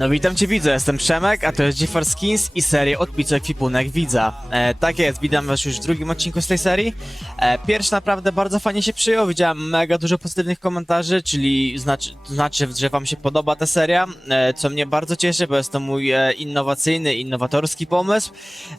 No witam cię widza, jestem Przemek, a to jest GeForce Skins i seria Odbicie Ekwipunek Widza. E, tak jest, witam was już w drugim odcinku z tej serii. E, pierwszy naprawdę bardzo fajnie się przyjął, widziałem mega dużo pozytywnych komentarzy, czyli znaczy, znaczy, że wam się podoba ta seria, e, co mnie bardzo cieszy, bo jest to mój e, innowacyjny, innowatorski pomysł.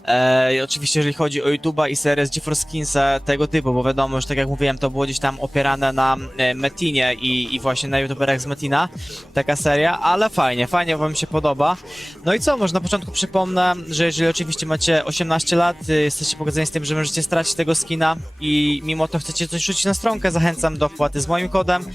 E, i oczywiście jeżeli chodzi o YouTube'a i serię z GeForce Skinsa tego typu, bo wiadomo, że tak jak mówiłem, to było gdzieś tam opierane na e, Metinie i, i właśnie na YouTuberach z Metina, taka seria, ale fajnie, fajnie wam się podoba. No i co, może na początku przypomnę, że jeżeli oczywiście macie 18 lat, y, jesteście pogodzeni z tym, że możecie stracić tego skina i mimo to chcecie coś rzucić na stronkę, zachęcam do wpłaty z moim kodem,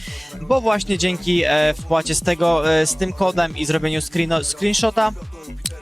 bo właśnie dzięki e, wpłacie z tego, e, z tym kodem i zrobieniu screeno, screenshota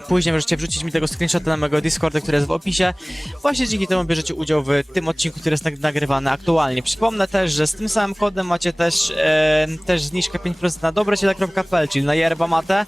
Później możecie wrzucić mi tego screenshota na mojego Discorda, który jest w opisie. Właśnie dzięki temu bierzecie udział w tym odcinku, który jest nag- nagrywany aktualnie. Przypomnę też, że z tym samym kodem macie też, e, też zniżkę 5% na dobrociele.pl, czyli na yerba mate.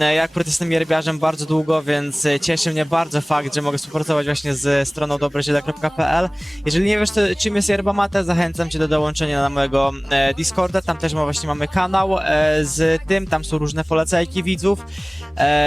E, Ja akurat jestem yerbiarzem bardzo długo, więc e, cieszy mnie bardzo fakt, że mogę współpracować właśnie z stroną dobrociele.pl. Jeżeli nie wiesz, czym jest yerba mate, zachęcam cię do dołączenia na mojego e, Discorda. Tam też właśnie mamy kanał z tym, tam są różne polecajki widzów.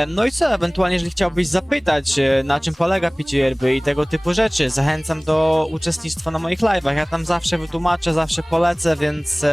No i co, ewentualnie jeżeli chciałbyś zapytać, na czym polega picie yerby i tego typu rzeczy, zachęcam do uczestnictwa na moich live'ach. Ja tam zawsze wytłumaczę, zawsze polecę, więc,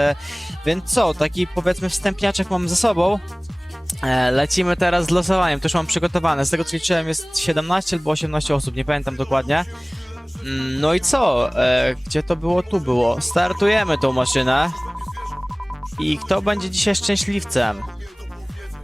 więc co, taki powiedzmy wstępniaczek mam ze sobą. E, Lecimy teraz z losowaniem, to już mam przygotowane. Z tego co liczyłem jest 17 albo 18 osób, nie pamiętam dokładnie. Mm, No i co? E, Gdzie to było? Tu było. Startujemy tą maszynę. I kto będzie dzisiaj szczęśliwcem?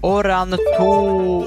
Oran tu...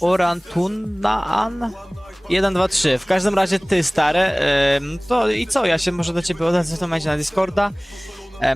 Oran Tunaan? 1, 2, 3. W każdym razie ty, stary. Ym, to i co? Ja się może do ciebie odezwę w tym momencie na Discorda.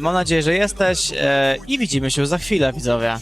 Mam nadzieję, że jesteś. E, I widzimy się za chwilę, widzowie.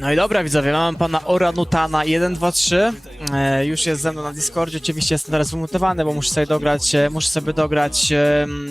No i dobra widzowie, mamy pana Oranutana 123, e, już jest ze mną na Discordzie, oczywiście jestem teraz wymutowany, bo muszę sobie dograć, e, muszę sobie dograć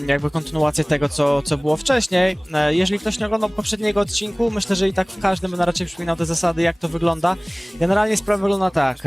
jakby kontynuację tego, co, co było wcześniej. E, jeżeli ktoś nie oglądał poprzedniego odcinku, myślę, że i tak w każdym będę raczej przypominał te zasady, jak to wygląda. Generalnie sprawa wygląda tak,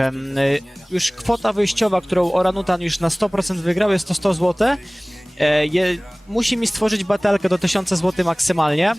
już kwota wyjściowa, którą Oranutan już na 100% wygrał, jest to 100 zł. E, je, musi mi stworzyć batelkę do 1000 zł maksymalnie.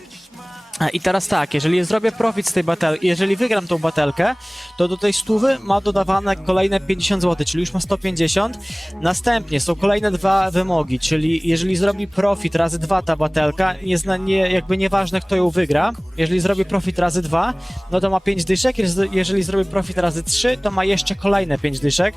E, I teraz tak, jeżeli zrobię profit z tej batelki, jeżeli wygram tą batelkę, to do tej stówy ma dodawane kolejne 50 zł, czyli już ma 150. Następnie są kolejne dwa wymogi, czyli jeżeli zrobi profit razy dwa ta batelka, nie, zna, nie, jakby nieważne kto ją wygra, jeżeli zrobi profit razy dwa, no to ma 5 dyszek, jeżeli- zrobi profit razy 3, to ma jeszcze kolejne 5 dyszek.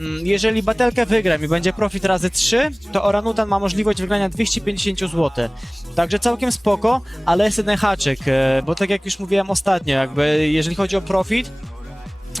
Mm, Jeżeli batelkę wygram i będzie profit razy 3, to Oranutan ma możliwość wygrania 250 zł. Także całkiem spoko, ale jest jeden haczyk, e, bo tak jak już mówiłem ostatnio, jakby jeżeli chodzi o profit,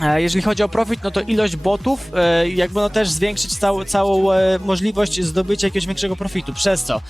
e, jeżeli chodzi o profit, no to ilość botów e, jakby no też zwiększyć całą, możliwość zdobycia jakiegoś większego profitu, przez co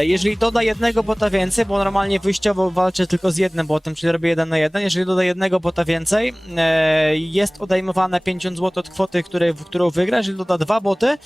jeżeli doda jednego bota więcej, bo normalnie wyjściowo walczę tylko z jednym botem, czyli robię jeden na jeden, jeżeli doda jednego bota więcej, e, jest odejmowane 50 zł od kwoty, której, którą wygra, jeżeli doda dwa boty,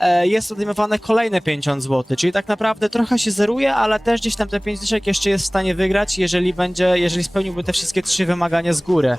e, jest odejmowane kolejne 50 zł, czyli tak naprawdę trochę się zeruje, ale też gdzieś tam te 5 dyszek jeszcze jest w stanie wygrać, jeżeli będzie, jeżeli spełniłby te wszystkie trzy wymagania z góry.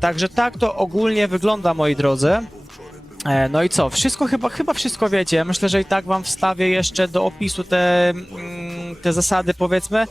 Także tak to ogólnie wygląda, moi drodzy. E, no i co? Wszystko chyba, chyba wszystko wiecie. Myślę, że i tak wam wstawię jeszcze do opisu te, mm, te zasady, powiedzmy.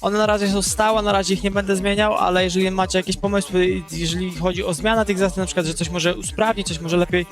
One na razie są stałe, na razie ich nie będę zmieniał, ale jeżeli macie jakieś pomysły, jeżeli chodzi o zmianę tych zasad, na przykład, że coś może usprawnić, coś może lepiej,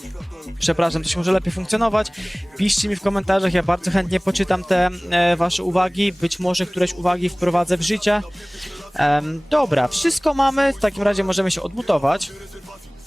przepraszam, coś może lepiej funkcjonować, piszcie mi w komentarzach, ja bardzo chętnie poczytam te e, wasze uwagi, być może któreś uwagi wprowadzę w życie. Dobra, wszystko mamy, w takim razie możemy się odmutować.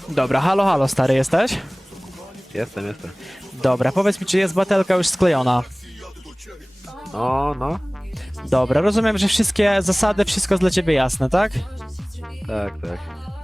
Dobra, halo, halo, stary jesteś? Jestem, jestem. Dobra, powiedz mi, czy jest batelka już sklejona? No, no. Dobra, rozumiem, że wszystkie zasady, wszystko jest dla ciebie jasne, tak? Tak, tak.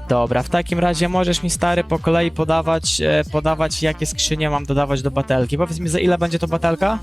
Dobra, w takim razie możesz mi stary po kolei podawać, e, podawać jakie skrzynie mam dodawać do batelki. Powiedz mi, za ile będzie to batelka?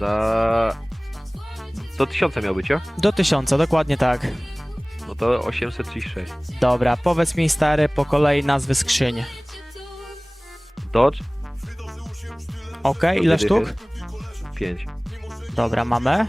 Za... Do tysiąca miał być, o? Do tysiąca, dokładnie tak. No to 836. Dobra, powiedz mi stary po kolei nazwy skrzyń. Dodge? Okej, ile sztuk? 5. Dobra, mamy.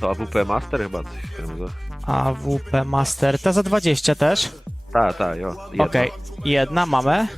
To AWP Master chyba coś tam za... AWP Master, te za 20 też. Ta, ta, jo. jedna. Okej, jedna mamy.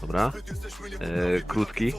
Dobra. E, krótki.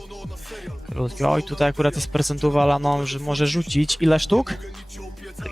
Krótki. Oj, tutaj akurat jest percentuala, no, że może rzucić. Ile sztuk?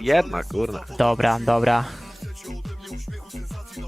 Jedna, kurna. Dobra, dobra.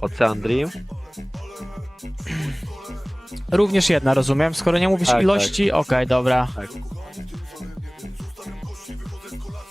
Ocean Dream. Również jedna, rozumiem. Skoro nie mówisz Tak, ilości, okej, dobra. Tak.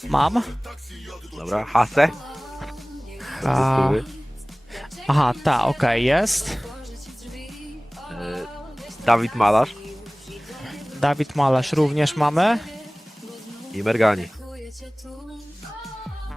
Mam. Dobra. Hase. A, Stówy. aha, ta, okej, jest. E, Dawid Malarz Dawid Malarz również mamy. i Mergani.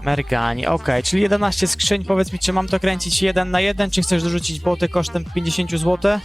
Mergani, okej, czyli 11 skrzyń. Powiedz mi, czy mam to kręcić jeden na jeden, czy chcesz dorzucić boty kosztem 50 zł?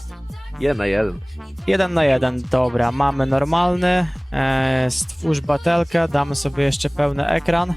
Jeden na jeden. Jeden na jeden, dobra, mamy normalny. E, stwórz batelkę, damy sobie jeszcze pełny ekran.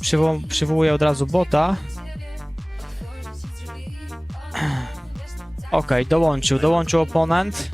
Przywo- przywołuję od razu bota. Okej, dołączył, dołączył oponent.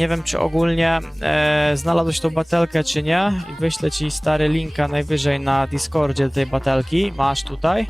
Nie wiem, czy ogólnie e, znalazłeś tą batelkę, czy nie. I wyślę ci stary linka najwyżej na Discordzie do tej batelki. Masz tutaj.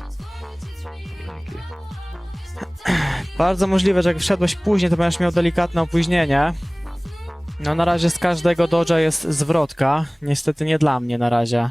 Bardzo możliwe, że jak wszedłeś później, to będziesz miał delikatne opóźnienie. No na razie z każdego dodża jest zwrotka. Niestety nie dla mnie na razie.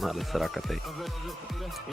No ale seraka tej.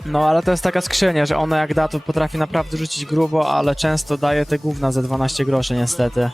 No ale to jest taka skrzynia, że ona jak da, to potrafi naprawdę rzucić grubo, ale często daje te gówna za 12 groszy niestety.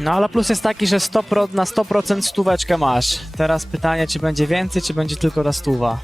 No ale plus jest taki, że 100 pro, na 100% stóweczkę masz. Teraz pytanie, czy będzie więcej, czy będzie tylko ta stuwa.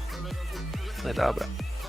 No i dobra.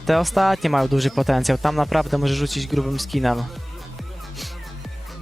Te ostatnie mają duży potencjał, tam naprawdę może rzucić grubym skinem.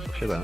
To się da.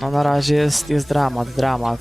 No na razie jest, jest dramat, dramat.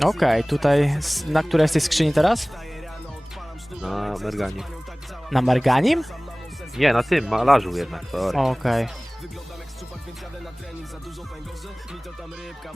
Okej, tutaj s- na której z tej skrzyni teraz? Na Mergani. Na Marganim? Nie, na tym, malarzu jednak, sorry. Okej.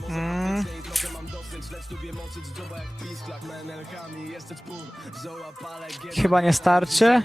Mm. Chyba nie starczy.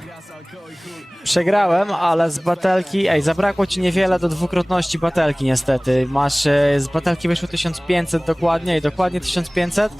Przegrałem, ale z batelki. Ej, zabrakło ci niewiele do dwukrotności batelki, niestety. Masz. e, Z batelki wyszło 1500 dokładnie i dokładnie 1500.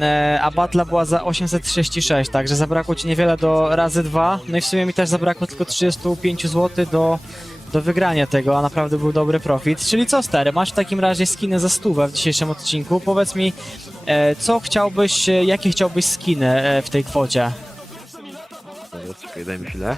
E, a batla była za 836, także zabrakło ci niewiele do razy dwa. No i w sumie mi też zabrakło tylko 35 zł do, do wygrania tego, a naprawdę był dobry profit. Czyli co stary, masz w takim razie skiny za stówę w dzisiejszym odcinku. Powiedz mi, e, co chciałbyś, e, jakie chciałbyś skiny e, w tej kwocie? Dobra, czekaj, daj mi chwilę.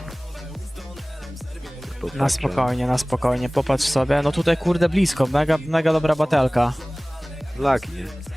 To Na spokojnie, na spokojnie, popatrz sobie. No tutaj kurde blisko, mega, mega dobra batelka. Laki, nie?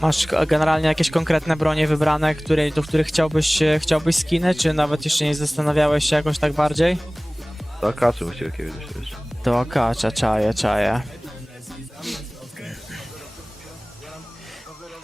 Masz generalnie jakieś konkretne bronie wybrane, które, do których chciałbyś, chciałbyś skiny, czy nawet jeszcze nie zastanawiałeś się jakoś tak bardziej? To kaczy właściwie jakiegoś wiesz. To akacza, czaję, czaję.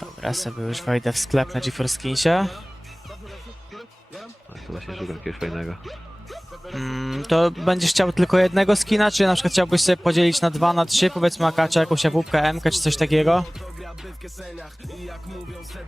Dobra, sobie już wejdę w sklep na GeForce Skinsie. A to właśnie szukam jakiegoś fajnego. Mm, to będziesz chciał tylko jednego skina, czy na przykład chciałbyś sobie podzielić na dwa, na trzy, powiedzmy akacza, jakąś awupkę, MK, czy coś takiego?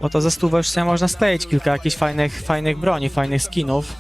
Bo to ze stówę już można skleić kilka jakichś fajnych, fajnych broni, fajnych skinów.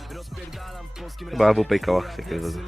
Chyba AWP i kałach wezmę.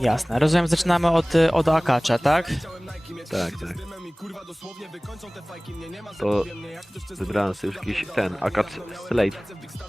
Jasne, rozumiem, zaczynamy od, y, od akacza, tak? Tak, tak. To wybrałem sobie już jakiś ten, Akat Slate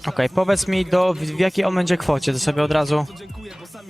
Okej, powiedz mi do, w, w jakiej on będzie kwocie, to sobie od razu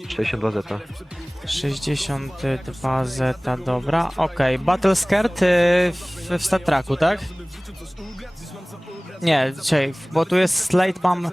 62 zeta. 62 zeta, dobra. Okej, Battle Skirt y, w, w Star Treku, tak? Nie, czekaj, bo tu jest slate, mam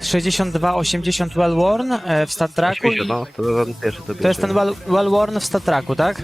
62-80 Well Worn e, w. 80, no, to ten pierwszy, to pierwszy. To jest ten well, well Worn w Star Treku, tak?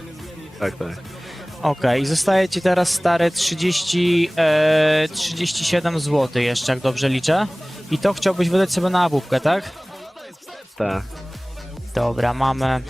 Tak, tak. Okej, i zostaje ci teraz stary 30, e, 37 zł jeszcze, jak dobrze liczę. I to chciałbyś wydać sobie na abubkę, tak? Tak. Dobra, mamy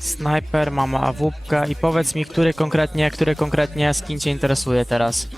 Sniper, mamy awupka i powiedz mi, który konkretnie, który konkretnie skin cię interesuje teraz?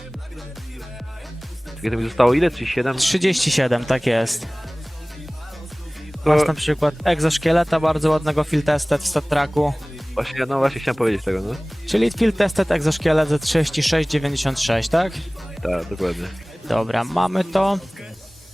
To mi zostało ile? 37? 37, tak jest. To Masz na przykład egzoszkieleta, bardzo ładnego field tested w stat tracku, właśnie, no właśnie chciałem powiedzieć tego, no. czyli field tested egzoszkielet za 36,96, tak? Tak, dokładnie. Dobra, mamy to.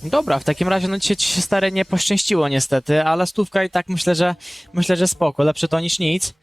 Dobra, w takim razie no dzisiaj ci się stare nie poszczęściło niestety, ale stówka i tak myślę, że myślę, że spoko, lepsze to niż nic.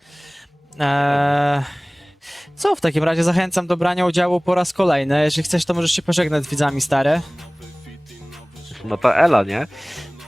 Eee, Co, w takim razie zachęcam do brania udziału po raz kolejny. Jeżeli chcesz, to możesz się pożegnać z widzami, stary. No ta Ela, nie?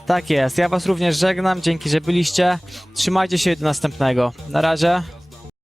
Tak jest, ja was również żegnam, dzięki, że byliście. Trzymajcie się do następnego. Na razie.